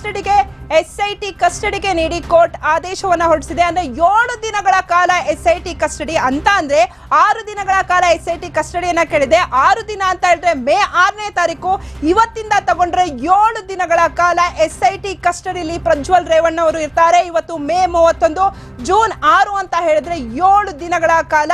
ಕಸ್ಟಡಿಗೆ ಎಸ್ಐಟಿ ಕಸ್ಟಡಿಗೆ ನೀಡಿ ಕೋರ್ಟ್ ಆದೇಶವನ್ನು ಹೊರಡಿಸಿದೆ. ಅಂದ್ರೆ ಏಳು ದಿನಗಳ ಕಾಲ ಎಸ್ಐಟಿ ಕಸ್ಟಡಿ ಅಂತ ಅಂದ್ರೆ ಆರು ದಿನಗಳ ಕಾಲ ಎಸ್ಐಟಿ ಕಸ್ಟಡಿಯನ್ನ ಕೇಳಿದೆ. ಆರು ದಿನ ಅಂತ ಹೇಳಿದ್ರೆ ಮೇ ಆರನೇ ತಾರೀಕು ಇವತ್ತಿಂದ ತಗೊಂಡ್ರೆ ಏಳು ದಿನಗಳ ಕಾಲ ಎಸ್ಐಟಿ ಕಸ್ಟಡಿಯಲ್ಲಿ ಪ್ರಜ್ವಲ್ ರೇವಣ್ಣ ಅವರು ಇರ್ತಾರೆ. ಇವತ್ತು ಮೇ ಮೂವತ್ತೊಂದು, ಜೂನ್ ಆರು ಅಂತ ಹೇಳಿದ್ರೆ ಏಳು ದಿನಗಳ ಕಾಲ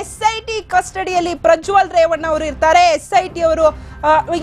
ಎಸ್ಐಟಿ ಕಸ್ಟಡಿಯಲ್ಲಿ ಪ್ರಜ್ವಲ್ ರೇವಣ್ಣ ಅವರು ಇರ್ತಾರೆ. ಎಸ್ಐಟಿ ಅವರು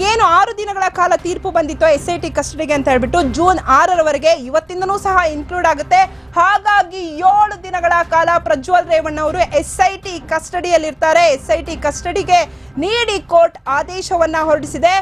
ಏನು ಆರು ದಿನಗಳ ಕಾಲ ತೀರ್ಪು ಬಂದಿತ್ತು ಎಸ್ಐಟಿ ಕಸ್ಟಡಿಗೆ ಅಂತ ಹೇಳ್ಬಿಟ್ಟು ಜೂನ್ ಆರರವರೆಗೆ ಇವತ್ತಿಂದನೂ ಸಹ ಇನ್ಕ್ಲೂಡ್ ಆಗುತ್ತೆ. ಹಾಗಾಗಿ ಏಳು ದಿನಗಳ ಕಾಲ ಪ್ರಜ್ವಲ್ ರೇವಣ್ಣ ಅವರು ಎಸ್ ಐ ಟಿ ಕಸ್ಟಡಿಯಲ್ಲಿ ಇರ್ತಾರೆ ಎಸ್ ಐ ಟಿ ಕಸ್ಟಡಿಗೆ ನೀಡಿ ಕೋರ್ಟ್ ಆದೇಶವನ್ನ ಹೊರಡಿಸಿದೆ.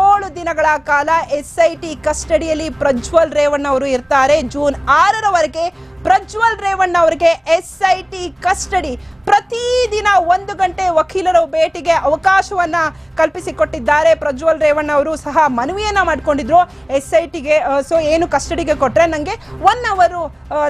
ಏಳು ದಿನಗಳ ಕಾಲ ಎಸ್ ಐ ಟಿ ಕಸ್ಟಡಿಯಲ್ಲಿ ಪ್ರಜ್ವಲ್ ರೇವಣ್ಣ ಅವರು ಇರ್ತಾರೆ. ಜೂನ್ ಆರರವರೆಗೆ ಪ್ರಜ್ವಲ್ ರೇವಣ್ಣ ಅವರಿಗೆ ಎಸ್ ಐ ಟಿ ಕಸ್ಟಡಿ ಪ್ರತಿದಿನ ಒಂದು ಗಂಟೆ ವಕೀಲರ ಭೇಟಿಗೆ ಅವಕಾಶವನ್ನ ಕಲ್ಪಿಸಿಕೊಟ್ಟಿದ್ದಾರೆ. ಪ್ರಜ್ವಲ್ ರೇವಣ್ಣ ಅವರು ಸಹ ಮನವಿಯನ್ನ ಮಾಡ್ಕೊಂಡಿದ್ರು. ಎಸ್ ಐ ಟಿಗೆ ಸೊ ಏನು ಕಸ್ಟಡಿಗೆ ಕೊಟ್ಟರೆ ನನಗೆ ಒನ್ ಅವರು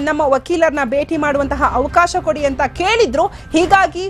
ನಮ್ಮ ವಕೀಲರನ್ನ ಭೇಟಿ ಮಾಡುವಂತಹ ಅವಕಾಶ ಕೊಡಿ ಅಂತ ಕೇಳಿದ್ರು. ಹೀಗಾಗಿ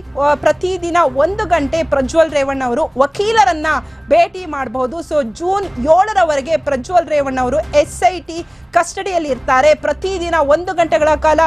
ಪ್ರತಿದಿನ ಒಂದು ಗಂಟೆ ಪ್ರಜ್ವಲ್ ರೇವಣ್ಣ ಅವರು ವಕೀಲರನ್ನ ಭೇಟಿ ಮಾಡಬಹುದು. ಸೊ ಜೂನ್ ಏಳರವರೆಗೆ ಪ್ರಜ್ವಲ್ ರೇವಣ್ಣ ಅವರು ಎಸ್ ಐ ಟಿ ಕಸ್ಟಡಿಯಲ್ಲಿ ಇರ್ತಾರೆ ಪ್ರತಿದಿನ ಒಂದು ಗಂಟೆಗಳ ಕಾಲ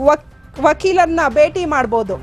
ವಕ್- ವಕೀಲರನ್ನ ಭೇಟಿ ಮಾಡಬಹುದು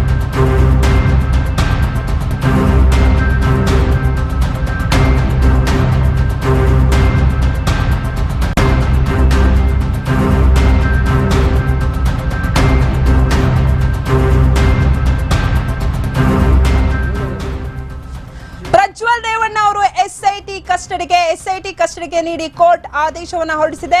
ಕಸ್ಟಡಿಗೆ ಎಸ್ಐಟಿ ಕಸ್ಟಡಿಗೆ ನೀಡಿ ಕೋರ್ಟ್ ಆದೇಶವನ್ನು ಹೊರಡಿಸಿದೆ.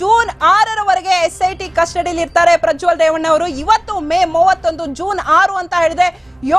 ಜೂನ್ ಆರರವರೆಗೆ ಎಸ್ಐಟಿ ಕಸ್ಟಡಿಯಲ್ಲಿ ಇರ್ತಾರೆ ಪ್ರಜ್ವಲ್ ರೇವಣ್ಣ ಅವರು. ಇವತ್ತು ಮೇ ಮೂವತ್ತೊಂದು, ಜೂನ್ ಆರು ಅಂತ ಹೇಳಿದೆ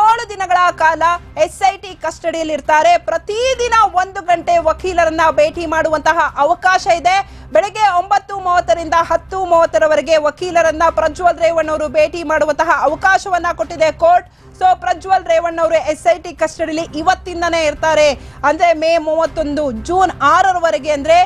ಏಳು ದಿನಗಳ ಕಾಲ ಎಸ್ಐಟಿ ಕಸ್ಟಡಿಯಲ್ಲಿ ಇರ್ತಾರೆ. ಪ್ರತಿದಿನ ಒಂದು ಗಂಟೆ ವಕೀಲರನ್ನ ಭೇಟಿ ಮಾಡುವಂತಹ ಅವಕಾಶ ಇದೆ. ಬೆಳಗ್ಗೆ ಒಂಬತ್ತು ಮೂವತ್ತರಿಂದ ಹತ್ತು ಮೂವತ್ತರವರೆಗೆ ವಕೀಲರನ್ನ ಪ್ರಜ್ವಲ್ ರೇವಣ್ಣ ಅವರು ಭೇಟಿ ಮಾಡುವಂತಹ ಅವಕಾಶವನ್ನ ಕೊಟ್ಟಿದೆ ಕೋರ್ಟ್. ಸೊ ಪ್ರಜ್ವಲ್ ರೇವಣ್ಣ ಅವರು ಎಸ್ ಐ ಟಿ ಕಸ್ಟಡಿಲಿ ಇವತ್ತಿಂದನೇ ಇರ್ತಾರೆ. ಅಂದ್ರೆ ಮೇ ಮೂವತ್ತೊಂದು ಜೂನ್ ಆರರವರೆಗೆ ಅಂದ್ರೆ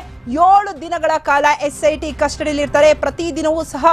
ಏಳು ದಿನಗಳ ಕಾಲ ಎಸ್ ಐ ಟಿ ಕಸ್ಟಡಿಲಿ ಇರ್ತಾರೆ. ಪ್ರತಿದಿನವೂ ಸಹ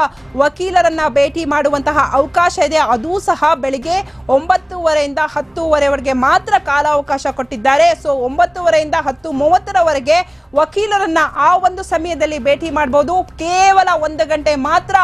ವಕೀಲರನ್ನ ಭೇಟಿ ಮಾಡುವಂತಹ ಅವಕಾಶ ಇದೆ. ಅದೂ ಸಹ ಬೆಳಿಗ್ಗೆ ಒಂಬತ್ತುವರೆಯಿಂದ ಹತ್ತೂವರೆವರೆಗೆ ಮಾತ್ರ ಕಾಲಾವಕಾಶ ಕೊಟ್ಟಿದ್ದಾರೆ. ಸೊ ಒಂಬತ್ತುವರೆಯಿಂದ ಹತ್ತು ಮೂವತ್ತರವರೆಗೆ ವಕೀಲರನ್ನ ಆ ಒಂದು ಸಮಯದಲ್ಲಿ ಭೇಟಿ ಮಾಡಬಹುದು ಕೇವಲ ಒಂದು ಗಂಟೆ ಮಾತ್ರ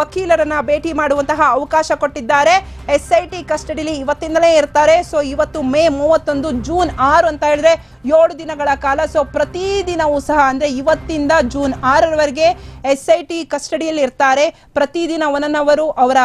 ವಕೀಲರನ್ನ ಭೇಟಿ ಮಾಡುವಂತಹ ಅವಕಾಶ ಕೊಟ್ಟಿದ್ದಾರೆ. ಎಸ್ ಐ ಟಿ ಕಸ್ಟಡಿಲಿ ಇವತ್ತಿಂದಲೇ ಇರ್ತಾರೆ. ಸೊ ಇವತ್ತು ಮೇ ಮೂವತ್ತೊಂದು ಜೂನ್ ಆರು ಅಂತ ಹೇಳಿದ್ರೆ ಏಳು ದಿನಗಳ ಕಾಲ. ಸೊ ಪ್ರತಿದಿನವೂ ಸಹ ಅಂದ್ರೆ ಇವತ್ತಿಂದ ಜೂನ್ ಆರರವರೆಗೆ ಎಸ್ ಐ ಟಿ ಕಸ್ಟಡಿಯಲ್ಲಿ ಇರ್ತಾರೆ. ಪ್ರತಿದಿನ ಒನ್ ಅವರು ಅವರ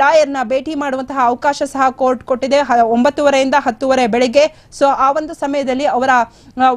ಲಾಯರ್ನ ಭೇಟಿ ಮಾಡುವಂತಹ ಅವಕಾಶ ಸಹ ಕೋರ್ಟ್ ಕೊಟ್ಟಿದೆ. ಒಂಬತ್ತುವರೆಯಿಂದ ಹತ್ತುವರೆ ಬೆಳಿಗ್ಗೆ. ಸೊ ಆ ಒಂದು ಸಮಯದಲ್ಲಿ ಅವರ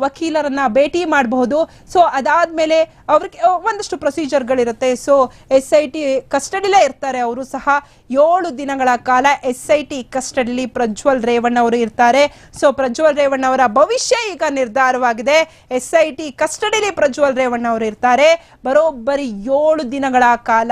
ವಕೀಲರನ್ನ ಭೇಟಿ ಮಾಡಬಹುದು. ಸೊ ಅದಾದ್ಮೇಲೆ ಅವ್ರಿಗೆ ಒಂದಷ್ಟು ಪ್ರೊಸೀಜರ್ಗಳಿರುತ್ತೆ. ಸೊ ಎಸ್ ಐ ಟಿ ಕಸ್ಟಡಿಲೇ ಇರ್ತಾರೆ. ಅವರು ಸಹ ಏಳು ದಿನಗಳ ಕಾಲ ಎಸ್ ಐ ಟಿ ಕಸ್ಟಡಿಲಿ ಪ್ರಜ್ವಲ್ ರೇವಣ್ಣ ಅವರು ಇರ್ತಾರೆ. ಸೊ, ಪ್ರಜ್ವಲ್ ರೇವಣ್ಣ ಅವರ ಭವಿಷ್ಯ ಈಗ ನಿರ್ಧಾರವಾಗಿದೆ. ಎಸ್ ಐ ಟಿ ಕಸ್ಟಡಿಲಿ ಪ್ರಜ್ವಲ್ ರೇವಣ್ಣ ಅವರು ಇರ್ತಾರೆ. ಬರೋಬ್ಬರಿ ಏಳು ದಿನಗಳ ಕಾಲ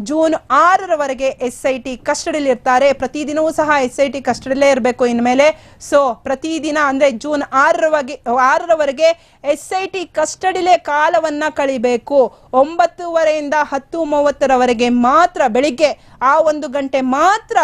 ಜೂನ್ ಆರರವರೆಗೆ ಎಸ್ ಐ ಟಿ ಕಸ್ಟಡಿಲಿ ಇರ್ತಾರೆ. ಪ್ರತಿದಿನವೂ ಸಹ ಎಸ್ ಐ ಟಿ ಕಸ್ಟಡಿಲೇ ಇರಬೇಕು ಇನ್ಮೇಲೆ. ಸೊ, ಪ್ರತಿದಿನ ಅಂದ್ರೆ ಜೂನ್ ಆರರವರೆಗೆ ಆರರವರೆಗೆ ಎಸ್ ಐ ಟಿ ಕಸ್ಟಡಿಲೇ ಕಾಲವನ್ನ ಕಳಿಬೇಕು. ಒಂಬತ್ತುವರೆಯಿಂದ ಹತ್ತು ಮೂವತ್ತರವರೆಗೆ ಮಾತ್ರ ಬೆಳಿಗ್ಗೆ ಆ ಒಂದು ಗಂಟೆ ಮಾತ್ರ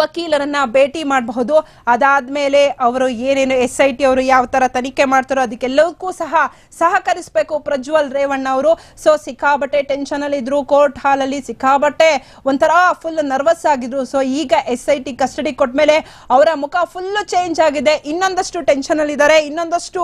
ವಕೀಲರನ್ನ ಭೇಟಿ ಮಾಡಬಹುದು. ಅದಾದ್ಮೇಲೆ ಅವರು ಏನೇನು ಎಸ್ ಐ ಟಿ ಅವರು ಯಾವ ತರ ತನಿಖೆ ಮಾಡ್ತಾರೋ ಅದಕ್ಕೆಲ್ಲವಕ್ಕೂ ಸಹ ಸಹಕರಿಸಬೇಕು ಪ್ರಜ್ವಲ್ ರೇವಣ್ಣ ಅವರು. ಸೊ ಸಿಕ್ಕಾಬಟ್ಟೆ ಟೆನ್ಷನ್ ಅಲ್ಲಿ ಇದ್ರು ಕೋರ್ಟ್ ಹಾಲ್ ಅಲ್ಲಿ ಸಿಕ್ಕಾಬಟ್ಟೆ ಒಂಥರ ಫುಲ್ ನರ್ವಸ್ ಆಗಿದ್ರು. ಸೊ ಈಗ ಎಸ್ ಐ ಟಿ ಕಸ್ಟಡಿ ಕೊಟ್ಮೇಲೆ ಅವರ ಮುಖ ಫುಲ್ ಚೇಂಜ್ ಆಗಿದೆ. ಇನ್ನೊಂದಷ್ಟು ಟೆನ್ಷನ್ ಅಲ್ಲಿ ಇದ್ದಾರೆ, ಇನ್ನೊಂದಷ್ಟು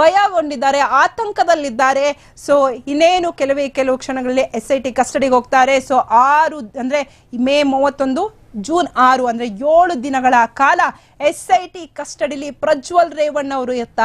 ಭಯಗೊಂಡಿದ್ದಾರೆ ಆತಂಕದಲ್ಲಿದ್ದಾರೆ. ಸೊ ಇನ್ನೇನು ಕೆಲವೇ, ಕೆಲವು ಕ್ಷಣಗಳಲ್ಲಿ ಎಸ್ ಐ ಟಿ ಕಸ್ಟಡಿಗೆ ಹೋಗ್ತಾರೆ. ಸೊ ಆರು ಅಂದ್ರೆ ಮೇ ಮೂವತ್ತೊಂದು ಜೂನ್ ಆರು ಅಂದ್ರೆ ಏಳು ದಿನಗಳ ಕಾಲ ಎಸ್ಐಟಿ ಕಸ್ಟಡಿಲಿ ಪ್ರಜ್ವಲ್ ರೇವಣ್ಣ ಅವರು ಇರ್ತಾರೆ